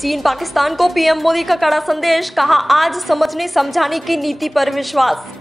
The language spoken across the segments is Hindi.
चीन पाकिस्तान को पीएम मोदी का कड़ा संदेश, कहा, आज समझने, समझाने की नीति पर विश्वास.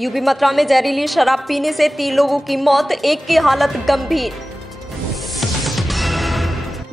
यूपी मथुरा में जहरीली शराब पीने से तीन लोगों की मौत, एक की हालत गंभीर।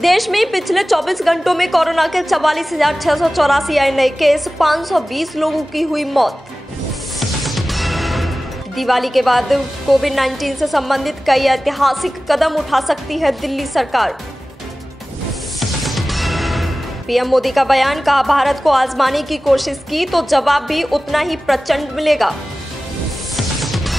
देश में पिछले 24 घंटों में कोरोना के चवालीस हज़ार छह सौ चौरासी आए नए केस 520 लोगों की हुई मौत। दिवाली के बाद कोविड 19 से संबंधित कई ऐतिहासिक कदम उठा सकती है दिल्ली सरकार। पीएम मोदी का बयान, कहा भारत को आजमाने की कोशिश की तो जवाब भी उतना ही प्रचंड मिलेगा।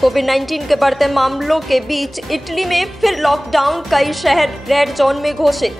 कोविड 19 के बढ़ते मामलों के बीच इटली में फिर लॉकडाउन, कई शहर रेड जोन में घोषित।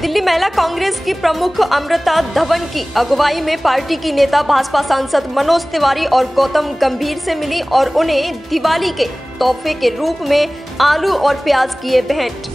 दिल्ली महिला कांग्रेस की प्रमुख अमृता धवन की अगुवाई में पार्टी की नेता, भाजपा सांसद मनोज तिवारी और गौतम गंभीर से मिली और उन्हें दिवाली के तोहफे के रूप में आलू और प्याज किए भेंट।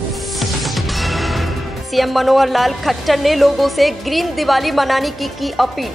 सीएम मनोहर लाल खट्टर ने लोगों से ग्रीन दिवाली मनाने की की अपील।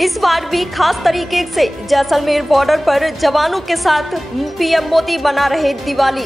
इस बार भी खास तरीके से जैसलमेर बॉर्डर पर जवानों के साथ पीएम मोदी मना रहे दिवाली।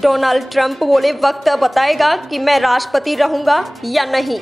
डोनाल्ड ट्रंप बोले, वक्त बताएगा कि मैं राष्ट्रपति रहूँगा या नहीं।